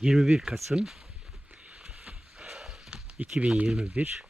21 Kasım 2021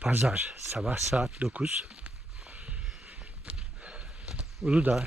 Pazar sabah saat 9 Uludağ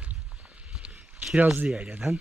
Kirazlı Yayla'dan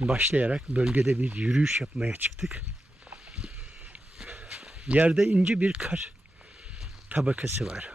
başlayarak bölgede bir yürüyüş yapmaya çıktık. Yerde ince bir kar tabakası var.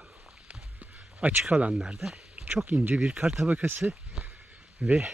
Açık alanlarda çok ince bir kar tabakası ve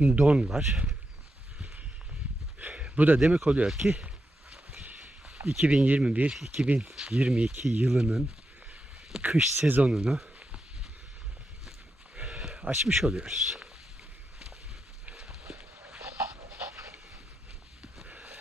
don var. Bu da demek oluyor ki 2021-2022 yılının kış sezonunu açmış oluyoruz.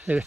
Evet.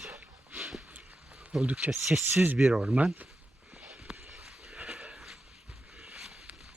Oldukça sessiz bir orman.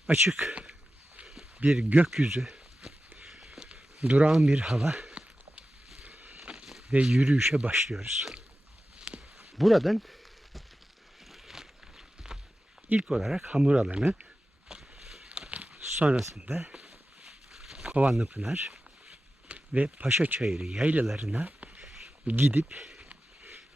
Açık bir gökyüzü. Durağan bir hava. Ve yürüyüşe başlıyoruz. Buradan ilk olarak hamur alanı sonrasında Kovanlı Pınar ve Paşa Çayırı yaylalarına gidip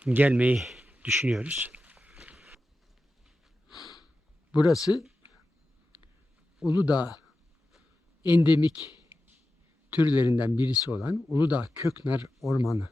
gelmeyi düşünüyoruz. Burası Uludağ endemik türlerinden birisi olan Uludağ Köknar Ormanı.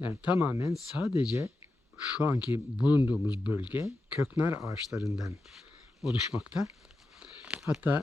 Yani tamamen sadece şu anki bulunduğumuz bölge köknar ağaçlarından oluşmakta. Hatta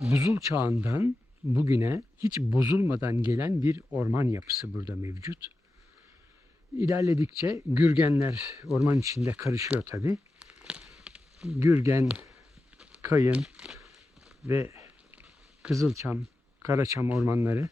buzul çağından bugüne hiç bozulmadan gelen bir orman yapısı burada mevcut. İlerledikçe gürgenler orman içinde karışıyor tabi. Gürgen, kayın ve kızılçam, karaçam ormanları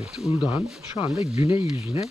Evet, Uludağ'ın şu anda güney yüzüne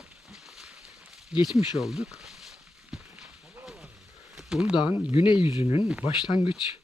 geçmiş olduk. Uludağ'ın güney yüzünün başlangıç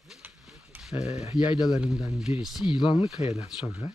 e, yaylalarından birisi Yılanlı Kaya'dan sonra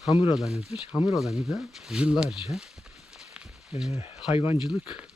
hamur alanıdır. Hamur alanı da yıllarca e, hayvancılık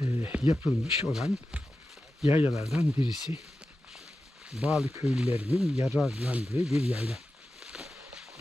e, yapılmış olan yaylalardan birisi. Bağlı köylülerinin yararlandığı bir yayla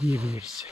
diyebiliriz.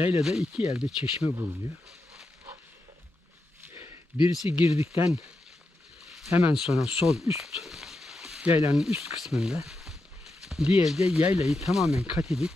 Yaylada iki yerde çeşme bulunuyor. Birisi girdikten hemen sonra sol üst yaylanın üst kısmında. Diğeri de yaylayı tamamen kat edip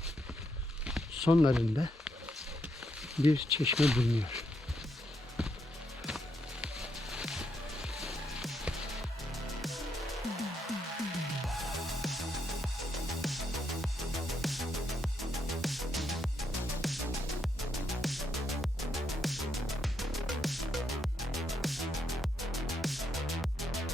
sonlarında bir çeşme bulunuyor.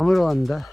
Hamur alanında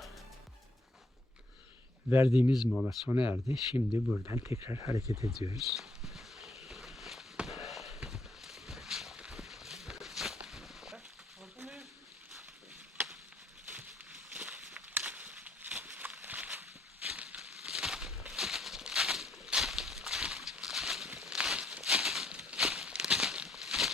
verdiğimiz mola sona erdi. Şimdi buradan tekrar hareket ediyoruz.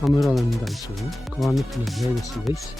Hamur alanından sonra Kovanlı Pınar Yaylası'ndayız.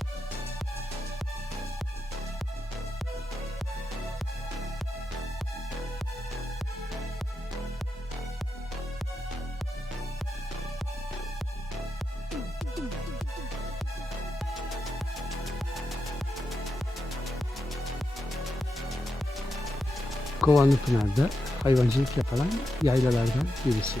Kovanlı Pınar'da hayvancılık yapılan yaylalardan birisi.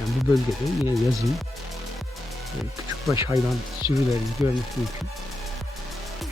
Yani bu bölgede yine yazın e, küçükbaş hayvan sürülerini görmek mümkün.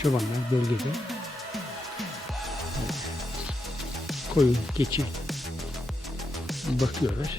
Çobanlar bölgede e, koyun, keçi bakıyorlar.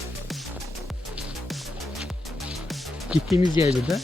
Gittiğimiz yaylada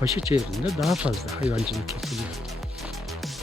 Paşa çevrinde daha fazla hayvancılık yapılıyor.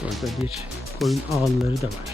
Orada bir koyun ağılları da var.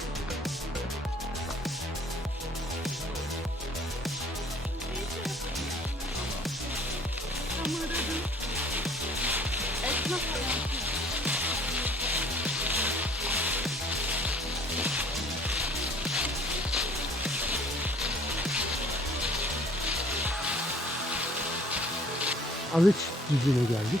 Düzüne geldik.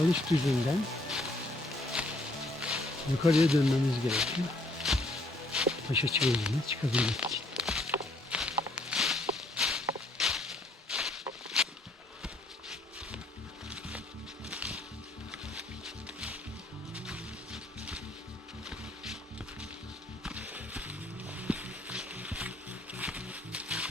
Alıç düzünden yukarıya dönmemiz gerekiyor. Paşa çevrine çıkabilmek için.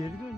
Geri döndük.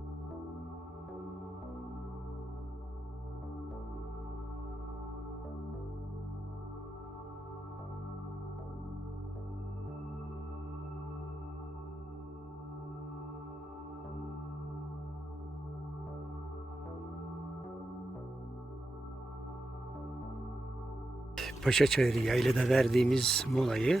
Paşa Çayırı yaylada verdiğimiz molayı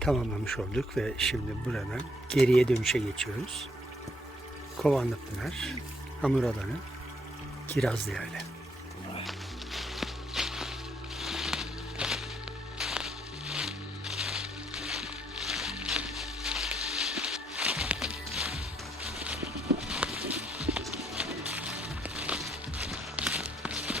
tamamlamış olduk ve şimdi buradan geriye dönüşe geçiyoruz. Kovanlı Pınar, Hamuralanı, Kirazlı Yayla.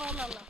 Balalı.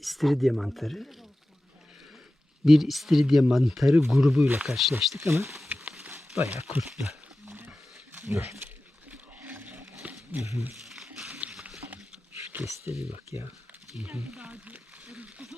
İstiridye mantarı. Bir istiridye mantarı grubuyla karşılaştık ama bayağı kurtlu. Hı hı. Şu keste bir bak ya. Hı hı.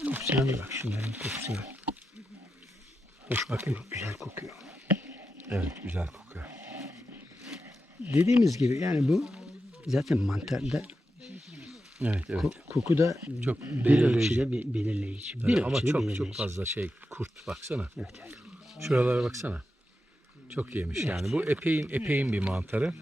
Kokusuna bir bak şunların kokusuna. Hoş kokuyor, güzel kokuyor. Evet, güzel kokuyor. Dediğimiz gibi yani bu zaten mantarda Evet, evet. ko- koku da Çok bir ölçüde belirleyici. Bir Evet, ama ölçüde çok belirleyici. çok fazla şey kurt baksana. Evet, evet. Şuralara baksana. Çok yemiş yani. Bu epeğin epeğin bir mantarı.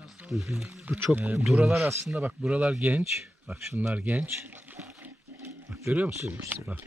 Bu çok Ee, buralar aslında bak buralar genç. Bak şunlar genç. Bak görüyor musun? Bak